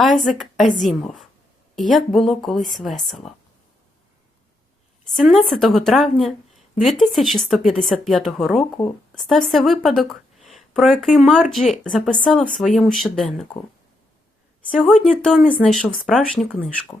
Айзек Азімов. Як було колись весело. 17 травня 2155 року стався випадок, про який Марджі записала в своєму щоденнику. Сьогодні Томі знайшов справжню книжку.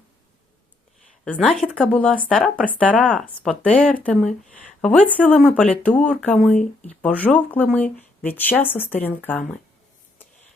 Знахідка була стара престара з потертими, вицвілими політурками і пожовклими від часу сторінками.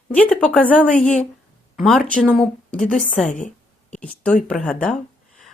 Діти показали її Марджиному дідусеві, і той пригадав,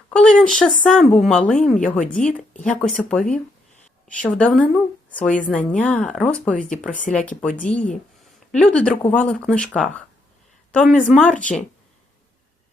коли він ще сам був малим, його дід якось оповів, що в давнину свої знання, розповіді про всілякі події люди друкували в книжках. Томі з Марджі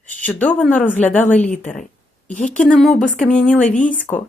щудовано розглядали літери, які, немов би скам'яніле військо,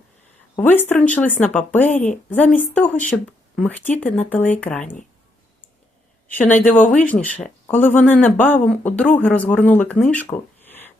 виструнчились на папері замість того, щоб михтіти на телеекрані. Що найдивовижніше, коли вони небавом удруге розгорнули книжку,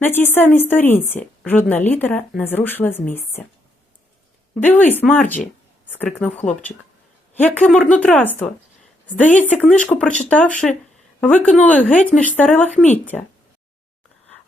на тій самій сторінці жодна літера не зрушила з місця. Дивись, Марджі. скрикнув хлопчик. Яке марнотратство! Здається, книжку, прочитавши, викинули геть між старе лахміття.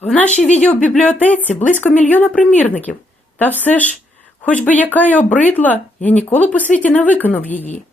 В нашій відеобібліотеці близько мільйона примірників, та все ж, хоч би яка й обридла, я ніколи у світі не викинув її.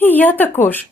І я також.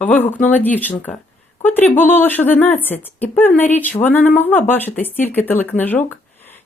Вигукнула дівчинка, котрій було лише одинадцять, і певна річ, вона не могла бачити стільки телекнижок,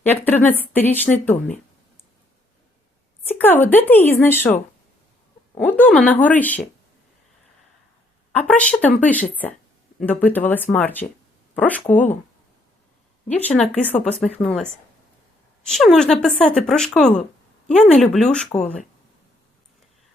як тринадцятирічний Томі. Цікаво, де ти її знайшов? Удома на горищі. А про що там пишеться? допитувалась Марджі. Про школу. Дівчина кисло посміхнулась. Що можна писати про школу? Я не люблю школи.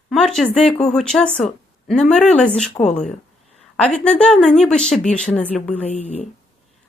Марджі з деякого часу не мирилась зі школою, а віднедавна ніби ще більше не злюбила її.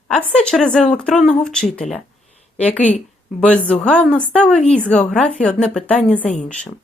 А все через електронного вчителя, який беззугавно ставив їй з географії одне питання за іншим.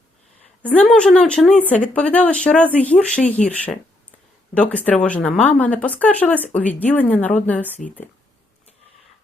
Знеможена учениця відповідала щоразу гірше і гірше, доки стривожена мама не поскаржилась у відділення народної освіти.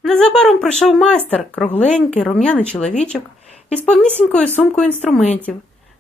Незабаром прийшов майстер, кругленький, рум'яний чоловічок із повнісінькою сумкою інструментів,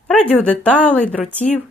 радіодеталей, дротів.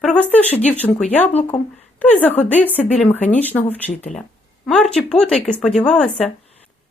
Пригостивши дівчинку яблуком, той заходився біля механічного вчителя. Марджі потайки сподівалася,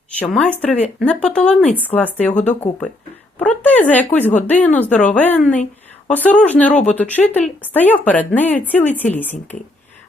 що майстрові не поталанить скласти його докупи. Проте за якусь годину здоровенний, осорожний робот-учитель стояв перед нею цілий цілісінький.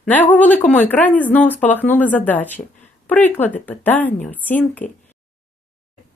На його великому екрані знову спалахнули задачі, приклади, питання, оцінки.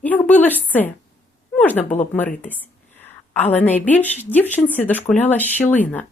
Якби лиш це, можна було б миритись. Але найбільш дівчинці дошкуляла щілина,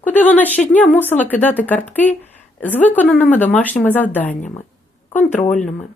куди вона щодня мусила кидати картки з виконаними домашніми завданнями, контрольними.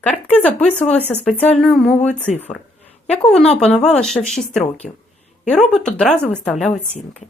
Картки записувалися спеціальною мовою цифр, яку вона опанувала ще в 6 років, і робот одразу виставляв оцінки.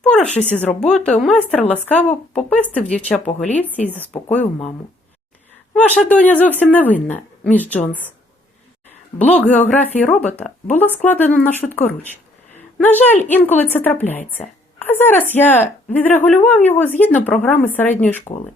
Впоравшись із роботою, майстер ласкаво попестив дівча по голівці і заспокоїв маму. Ваша доня зовсім не винна, міс Джонс. Блок географії робота було складено на швидкоруч. На жаль, інколи це трапляється. А зараз я відрегулював його згідно програми середньої школи.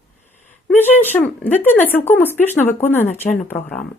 Між іншим, дитина цілком успішно виконує навчальну програму.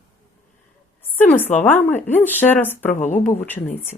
З цими словами він ще раз приголубив ученицю.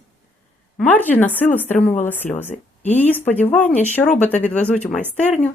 Марджі на силу стримувала сльози, і її сподівання, що робота відвезуть у майстерню,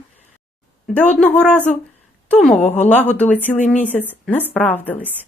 де одного разу Томового лагодили цілий місяць, не справдились.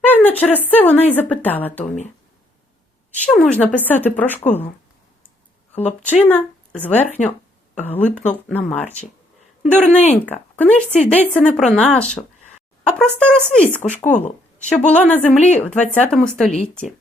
Певно, через це вона й запитала Томі, що можна писати про школу? Хлопчина зверхньо глипнув на Марджі. Дурненька, в книжці йдеться не про нашу, а про старосвітську школу, що була на землі в ХХ столітті.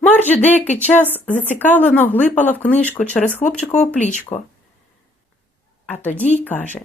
Марджі деякий час зацікавлено глипала в книжку через хлопчикове плічко. А тоді й каже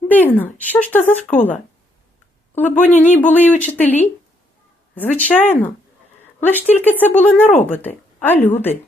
Дивно, що ж то за школа? Либонь, у ній були й учителі? Звичайно, лиш тільки це були не роботи, а люди.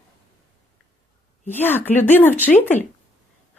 Як людина-вчитель?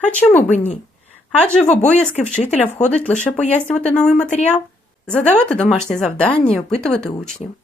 А чому би ні? Адже в обов'язки вчителя входить лише пояснювати новий матеріал, задавати домашні завдання і опитувати учнів.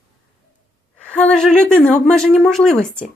Але ж у людини обмежені можливості.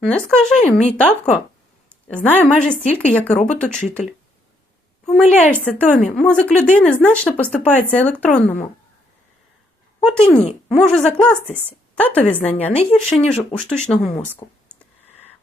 Не скажи, мій татко знає майже стільки, як і робот-учитель. Помиляєшся, Томі, мозок людини значно поступається електронному. От і ні, можу закластись, татові знання не гірше, ніж у штучного мозку.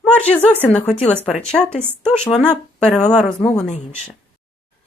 Марджі зовсім не хотіла сперечатись, тож вона перевела розмову на інше.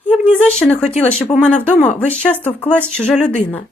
Я б ні за що не хотіла, щоб у мене вдома весь час товклась чужа людина,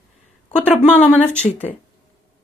котра б мала мене вчити.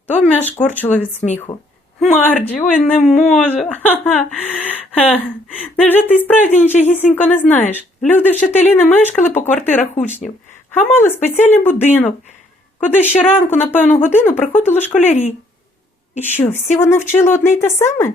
Томі аж корчило від сміху. Марджі, ой, не можу. Невже ти справді нічогісінько не знаєш? Люди вчителі не мешкали по квартирах учнів, а мали спеціальний будинок, куди щоранку на певну годину приходили школярі. І що, всі вони вчили одне й те саме?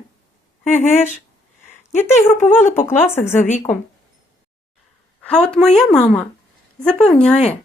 Еге ж. Дітей групували по класах за віком. А от моя мама запевняє,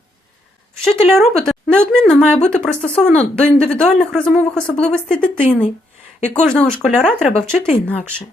вчителя робота неодмінно має бути пристосовано до індивідуальних розумових особливостей дитини, і кожного школяра треба вчити інакше.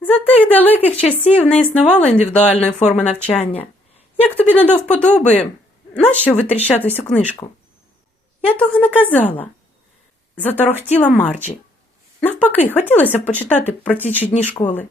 За тих далеких часів не існувало індивідуальної форми навчання. Як тобі не до вподоби, нащо витріщатись у книжку? Я того не казала, заторохтіла Марджі. Навпаки, хотілося б почитати про ті чудні школи.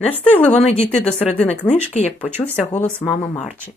Не встигли вони дійти до середини книжки, як почувся голос мами Марчі.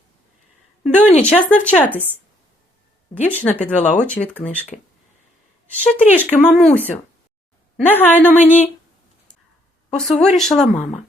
Доні, час навчатись. Дівчина підвела очі від книжки. Ще трішки, мамусю. Негайно мені. Посуворішала мама.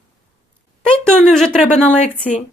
Та й Томі вже треба на лекції.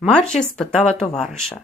Марчі спитала товариша.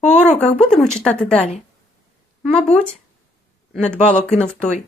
По уроках будемо читати далі? Мабуть, недбало кинув той,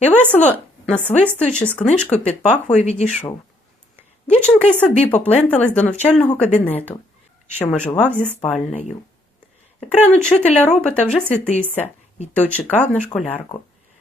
і весело, насвистуючи з книжкою під пахвою, відійшов. Дівчинка й собі попленталась до навчального кабінету, що межував зі спальнею. Екран учителя робота вже світився, і той чекав на школярку.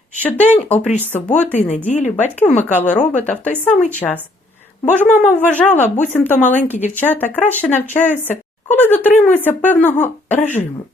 Щодень, опріч суботи і неділі, батьки вмикали робота в той самий час, бо ж мама вважала, буцімто маленькі дівчата краще навчаються, коли дотримуються певного режиму.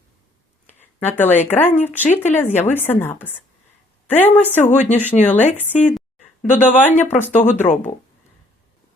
На телеекрані вчителя з'явився напис Тема сьогоднішньої лекції додавання простого дробу.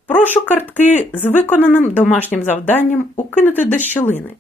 Прошу картки з виконаним домашнім завданням укинути до щілини.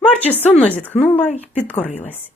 Марчі сумно зітхнула і підкорилась.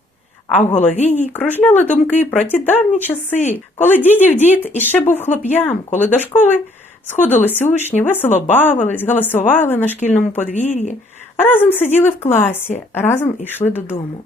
А в голові їй кружляли думки про ті давні часи, коли дідів дід іще був хлоп'ям, коли до школи сходились учні, весело бавились, галасували на шкільному подвір'ї, разом сиділи в класі, разом йшли додому.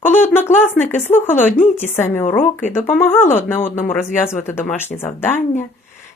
Коли однокласники слухали одні й ті самі уроки, допомагали одне одному розв'язувати домашні завдання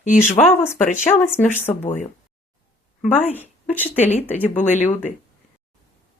і жваво сперечались між собою. Бай, учителі тоді були люди.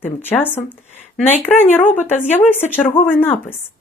Тим часом на екрані робота з'явився черговий напис.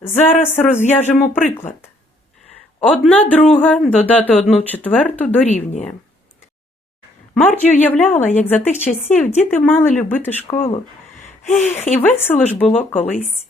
Зараз розв'яжемо приклад. Одна друга додати одну четверту дорівнює. Марджі уявляла, як за тих часів діти мали любити школу. Ех, і весело ж було колись.